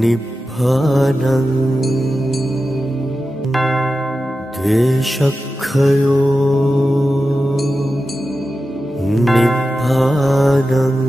निफानम् द्वे सखयो निफानम्